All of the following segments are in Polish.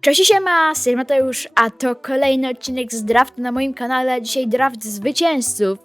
Cześć siema, Sir Mateusz, a to kolejny odcinek z draftu na moim kanale. Dzisiaj draft zwycięzców,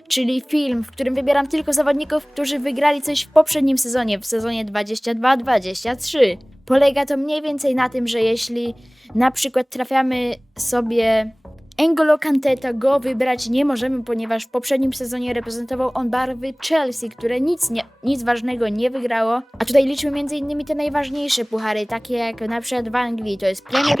czyli film, w którym wybieram tylko zawodników, którzy wygrali coś w poprzednim sezonie, w sezonie 22-23. Polega to mniej więcej na tym, że jeśli na przykład trafiamy sobie Engolo Kante, to go wybrać nie możemy, ponieważ w poprzednim sezonie reprezentował on barwy Chelsea, które nic, nie, nic ważnego nie wygrało. A tutaj liczmy m.in. te najważniejsze puchary, takie jak na przykład w Anglii, to jest Premier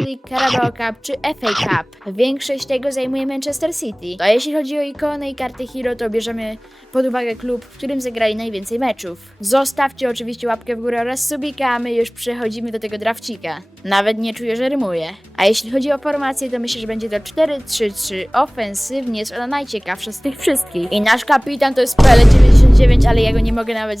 League, Carabao Cup czy FA Cup. Większość tego zajmuje Manchester City. A jeśli chodzi o ikony i karty Hero, to bierzemy pod uwagę klub, w którym zagrali najwięcej meczów. Zostawcie oczywiście łapkę w górę oraz subika, a my już przechodzimy do tego drafcika. Nawet nie czuję, że rymuje. A jeśli chodzi o formację, to myślę, że będzie to 4-3-3 ofensywnie, jest ona najciekawsza z tych wszystkich. I nasz kapitan to jest Pele 99, ale ja go nie mogę nawet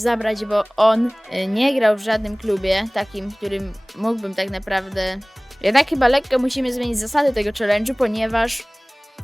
zabrać, bo on y, nie grał w żadnym klubie, takim, w którym mógłbym tak naprawdę... Jednak chyba lekko musimy zmienić zasady tego challenge'u, ponieważ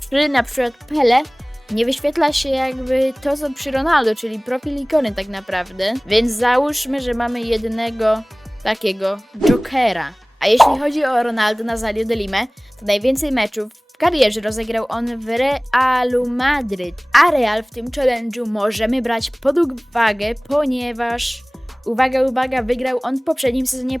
przy na przykład Pele nie wyświetla się jakby to, co przy Ronaldo, czyli profil ikony tak naprawdę. Więc załóżmy, że mamy jednego takiego Jokera. A jeśli chodzi o Ronaldo Nazario de Lime, to najwięcej meczów karierze rozegrał on w Realu Madryt. A Real w tym challenge'u możemy brać pod uwagę, ponieważ Uwaga, uwaga, wygrał on w poprzednim sezonie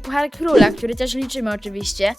Puchar Króla, który też liczymy oczywiście.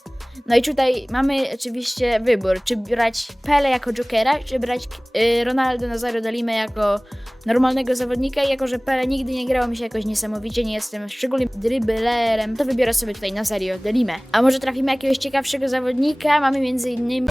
No i tutaj mamy oczywiście wybór, czy brać Pele jako Jokera, czy brać y, Ronaldo Nazario de Lima jako normalnego zawodnika. I jako, że Pele nigdy nie grało mi się jakoś niesamowicie, nie jestem szczególnym driblerem, to wybiorę sobie tutaj Nazario de Lima. A może trafimy jakiegoś ciekawszego zawodnika? Mamy między innymi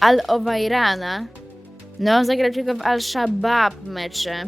Al Owairana. No, zagrał tylko w Al-Shabaab mecze.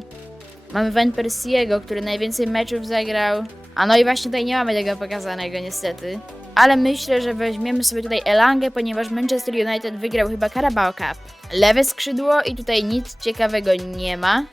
Mamy Van Persiego, który najwięcej meczów zagrał. A no i właśnie tutaj nie mamy tego pokazanego niestety. Ale myślę, że weźmiemy sobie tutaj Elangę, ponieważ Manchester United wygrał chyba Carabao Cup. Lewe skrzydło i tutaj nic ciekawego nie ma.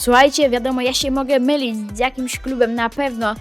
Słuchajcie, wiadomo, ja się mogę mylić z jakimś klubem na pewno.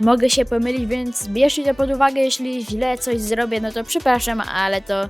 Mogę się pomylić, więc bierzcie to pod uwagę, jeśli źle coś zrobię, no to przepraszam, ale to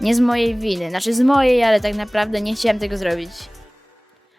nie z mojej winy. Znaczy z mojej, ale tak naprawdę nie chciałem tego zrobić.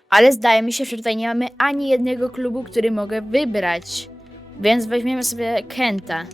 Ale zdaje mi się, że tutaj nie mamy ani jednego klubu, który mogę wybrać. Więc weźmiemy sobie Kenta.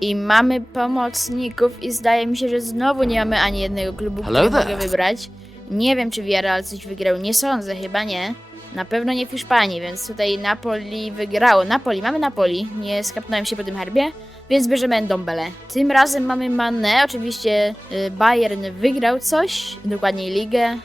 I mamy pomocników i zdaje mi się, że znowu nie mamy ani jednego klubu, Hello który there. mogę wybrać. Nie wiem, czy Villarreal coś wygrał. Nie sądzę, chyba nie. Na pewno nie w Hiszpanii, więc tutaj Napoli wygrało. Napoli, mamy Napoli. Nie skapnąłem się po tym herbie. Więc bierzemy Ndombele. Tym razem mamy Mane. Oczywiście y, Bayern wygrał coś, dokładniej ligę.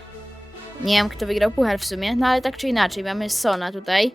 Nie wiem, kto wygrał puchar w sumie, no ale tak czy inaczej, mamy Sona tutaj.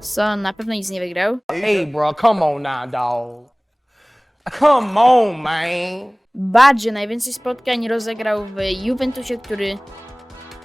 Son na pewno nic nie wygrał. Hey, bro, come on now, dog. Come on, man. Baggio najwięcej spotkań rozegrał w Juventusie, który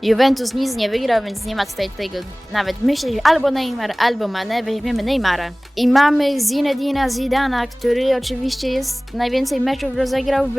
Juventus nic nie wygrał, więc nie ma tutaj tego nawet myśleć. Albo Neymar, albo Mane, weźmiemy Neymara. I mamy Zinedina Zidana, który oczywiście jest najwięcej meczów rozegrał w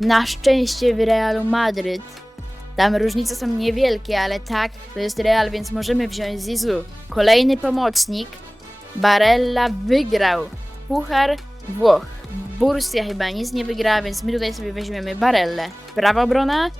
na szczęście w Realu Madryt. Tam różnice są niewielkie, ale tak, to jest Real, więc możemy wziąć Zizu. Kolejny pomocnik, Barella wygrał Puchar Włoch. Bursia chyba nic nie wygrała, więc my tutaj sobie weźmiemy Barellę. Prawa obrona.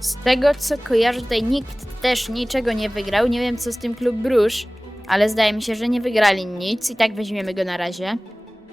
Z tego co kojarzę, tutaj nikt też niczego nie wygrał. Nie wiem co z tym klub Brusz, ale zdaje mi się, że nie wygrali nic i tak weźmiemy go na razie.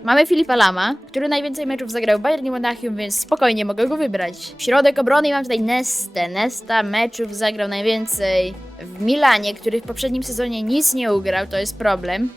Mamy Filipa Lama, który najwięcej meczów zagrał w Bayernie Monachium, więc spokojnie mogę go wybrać. W środek obrony mam tutaj Nestę. Nesta meczów zagrał najwięcej w Milanie, który w poprzednim sezonie nic nie ugrał, to jest problem.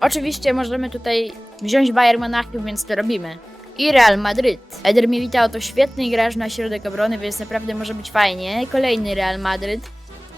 Oczywiście możemy tutaj wziąć Bayern Monachium, więc to robimy. I Real Madryt. Eder Militao to świetny gracz na środek obrony, więc naprawdę może być fajnie. Kolejny Real Madryt.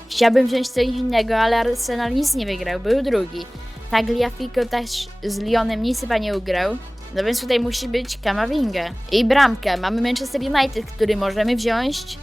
Chciałbym wziąć coś innego, ale Arsenal nic nie wygrał, był drugi. Tagliafico też z Lyonem nic chyba nie ugrał. No więc tutaj musi być Kamavinga. I bramka. Mamy Manchester United, który możemy wziąć.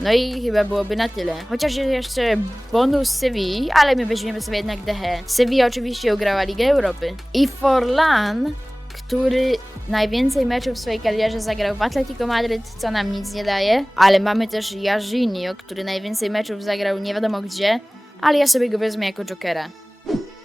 No i chyba byłoby na tyle. Chociaż jest jeszcze bonus Sevilla, ale my weźmiemy sobie jednak DH. Sevilla oczywiście ugrała Ligę Europy. I Forlan, który najwięcej meczów w swojej karierze zagrał w Atletico Madryt, co nam nic nie daje. Ale mamy też Jarzinio, który najwięcej meczów zagrał nie wiadomo gdzie, ale ja sobie go wezmę jako Jokera.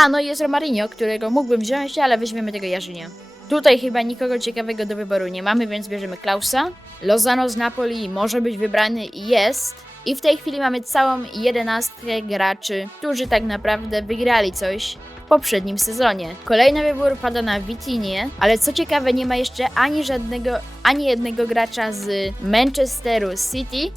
A, no i jest Romarinho, którego mógłbym wziąć, ale weźmiemy tego Jarzynia. Tutaj chyba nikogo ciekawego do wyboru nie mamy, więc bierzemy Klausa. Lozano z Napoli może być wybrany i jest. I w tej chwili mamy całą jedenastkę graczy, którzy tak naprawdę wygrali coś poprzednim sezonie. Kolejny wybór pada na Vitinię, ale co ciekawe nie ma jeszcze ani żadnego, ani jednego gracza z Manchesteru City,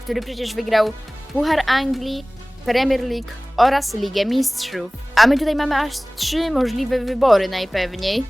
który przecież wygrał Puchar Anglii, Premier League oraz Ligę Mistrzów. A my tutaj mamy aż trzy możliwe wybory najpewniej.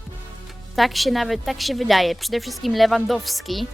Tak się nawet, tak się wydaje. Przede wszystkim Lewandowski,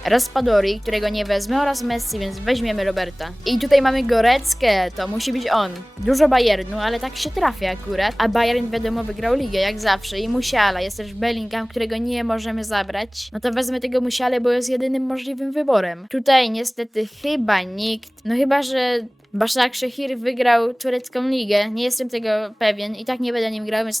Raspadori, którego nie wezmę, oraz Messi, więc weźmiemy Roberta. I tutaj mamy Goreckę, to musi być on. Dużo Bayernu, ale tak się trafia akurat. A Bayern wiadomo wygrał ligę, jak zawsze. I Musiala, jest też Bellingham, którego nie możemy zabrać. No to wezmę tego Musiale, bo jest jedynym możliwym wyborem. Tutaj niestety chyba nikt, no chyba, że Baszak Szehir wygrał turecką ligę, nie jestem tego pewien i tak nie będę nim grał, więc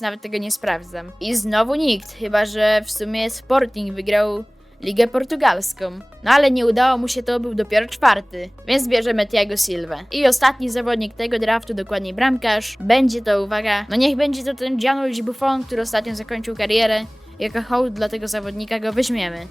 nawet tego nie sprawdzam. I znowu nikt, chyba że w sumie Sporting wygrał Ligę Portugalską. No ale nie udało mu się to, był dopiero czwarty, więc bierzemy Thiago Silva. I ostatni zawodnik tego draftu, dokładnie bramkarz, będzie to, uwaga, no niech będzie to ten Gianluigi Buffon, który ostatnio zakończył karierę. Jako hołd dla tego zawodnika go weźmiemy.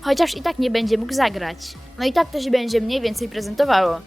Chociaż i tak nie będzie mógł zagrać. No i tak to się będzie mniej więcej prezentowało.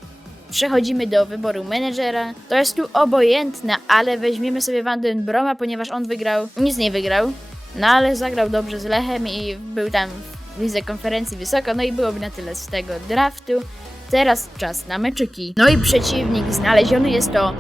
Przechodzimy do wyboru menedżera. To jest tu obojętne, ale weźmiemy sobie Van den Broma, ponieważ on wygrał, nic nie wygrał, no ale zagrał dobrze z Lechem i był tam w lidze konferencji wysoko, no i byłoby na tyle z tego draftu. Teraz czas na meczyki. No i przeciwnik znaleziony jest to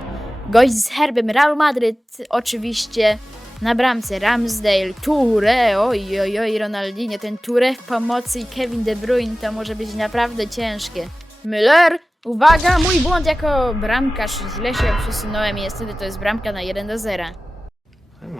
gość z herbem Real Madryt, oczywiście. Na bramce Ramsdale, Toure, oj, oj, oj, Ronaldinho, ten Toure w pomocy i Kevin De Bruyne to może być naprawdę ciężkie. Müller, uwaga, mój błąd jako bramkarz, źle się przesunąłem i niestety to jest bramka na 1 do 0.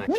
No,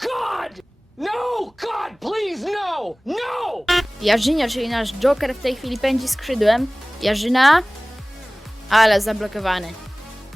God! No, God, please, no! No! Jarzynia, czyli nasz Joker w tej chwili pędzi skrzydłem. Jarzyna, ale zablokowany.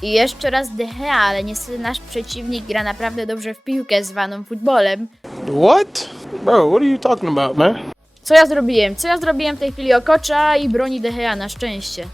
I jeszcze raz De Gea, ale niestety nasz przeciwnik gra naprawdę dobrze w piłkę zwaną futbolem. What? Bro, what are you talking about, man? Co ja zrobiłem? Co ja zrobiłem w tej chwili? Okocza i broni De Gea, na szczęście.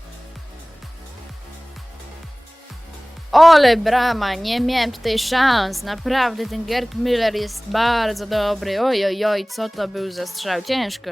Ole brama, nie miałem tutaj szans. Naprawdę, ten Gerd Müller jest bardzo dobry. Oj, oj, oj, co to był za strzał? Ciężko.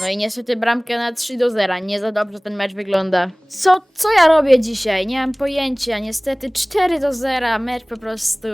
No i niestety bramkę na 3 do 0. Nie za dobrze ten mecz wygląda. Co, co ja robię dzisiaj? Nie mam pojęcia. Niestety 4 do 0. Mecz po prostu...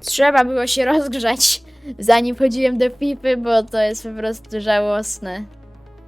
Trzeba było się rozgrzać, zanim chodziłem do FIFA, bo to jest po prostu żałosne.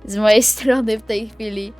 Z mojej strony w tej chwili.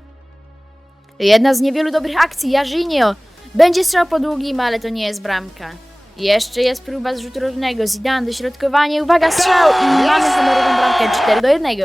Jedna z niewielu dobrych akcji, Jarzinio. Będzie strzał po długim, ale to nie jest bramka. Jeszcze jest próba zrzutu rożnego. Zidane, dośrodkowanie, uwaga, strzał! I mamy honorową bramkę 4 do 1.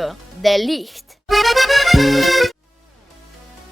De Licht.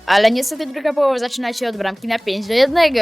Ale niestety druga połowa zaczyna się od bramki na 5 do 1.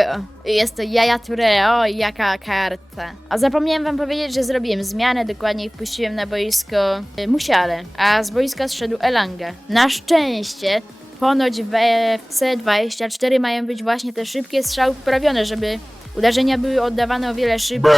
Jest to Jaja Touré, o jaka karta. A zapomniałem wam powiedzieć, że zrobiłem zmianę, dokładniej wpuściłem na boisko y, Musiale, a z boiska zszedł Elanga. Na szczęście ponoć w FC 24 mają być właśnie te szybkie strzały poprawione, żeby uderzenia były oddawane o wiele szybciej.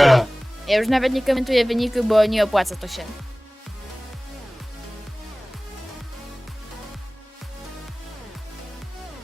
Ja już nawet nie komentuję wyniku, bo nie opłaca to się.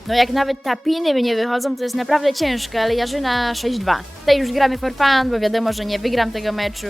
No jak nawet tapiny mi nie wychodzą, to jest naprawdę ciężko, ale Jarzyna 6-2. Tutaj już gramy for fun, bo wiadomo, że nie wygram tego meczu.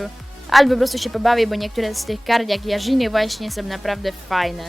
Albo po prostu się pobawię, bo niektóre z tych kart, jak Jarzyny właśnie, są naprawdę fajne.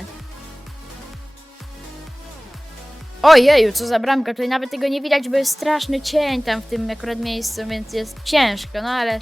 Ojeju, co za bramka, tutaj nawet tego nie widać, bo jest straszny cień tam w tym akurat miejscu, więc jest ciężko, no ale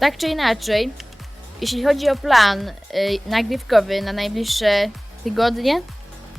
tak czy inaczej, jeśli chodzi o plan y, nagrywkowy na najbliższe tygodnie,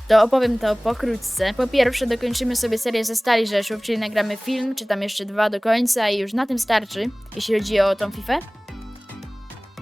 to opowiem to pokrótce. Po pierwsze, dokończymy sobie serię ze Stali Rzeszów, czyli nagramy film, czy tam jeszcze dwa do końca i już na tym starczy, jeśli chodzi o tą FIFA.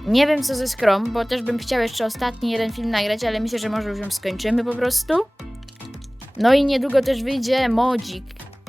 Nie wiem co ze Skrom, bo też bym chciał jeszcze ostatni jeden film nagrać, ale myślę, że może już ją skończymy po prostu. No i niedługo też wyjdzie Modzik.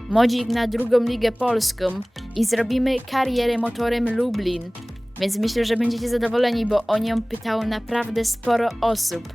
Modzik na drugą ligę polską i zrobimy karierę motorem Lublin. Więc myślę, że będziecie zadowoleni, bo o nią pytało naprawdę sporo osób.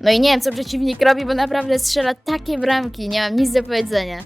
No i nie wiem, co przeciwnik robi, bo naprawdę strzela takie bramki, nie mam nic do powiedzenia.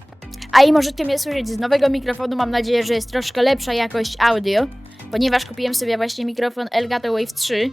A i możecie mnie słyszeć z nowego mikrofonu, mam nadzieję, że jest troszkę lepsza jakość audio, ponieważ kupiłem sobie właśnie mikrofon Elgato Wave 3.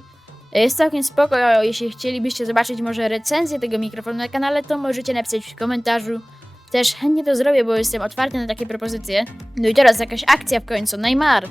Jest całkiem spoko, jeśli chcielibyście zobaczyć może recenzję tego mikrofonu na kanale, to możecie napisać w komentarzu. Też chętnie to zrobię, bo jestem otwarty na takie propozycje. No i teraz jakaś akcja w końcu, Neymar.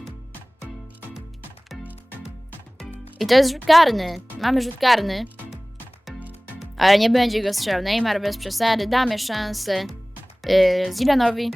I to jest rzut karny. Mamy rzut karny. Ale nie będzie go strzelał. Neymar bez przesady. Damy szansę yy, Zidanowi.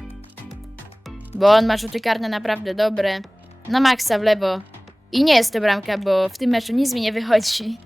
bo on ma rzuty karne naprawdę dobre. Na maksa w lewo. I nie jest to bramka, bo w tym meczu nic mi nie wychodzi.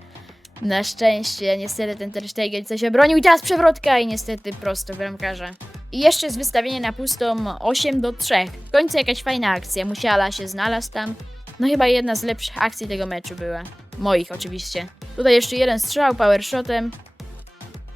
Na szczęście, niestety ten Ter Stegen coś obronił i teraz przewrotka i niestety prosto bramkarza. I jeszcze jest wystawienie na pustą 8 do 3. W końcu jakaś fajna akcja. Musiala się znalazł tam. No chyba jedna z lepszych akcji tego meczu była. Moich oczywiście. Tutaj jeszcze jeden strzał power shotem.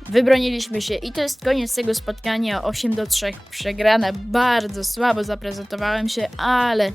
Wybroniliśmy się i to jest koniec tego spotkania 8 do 3. Przegrana bardzo słabo zaprezentowałem się, ale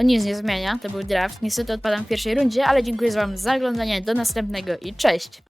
to nic nie zmienia. To był draft. Niestety odpadam w pierwszej rundzie, ale dziękuję wam za oglądanie. Do następnego i cześć!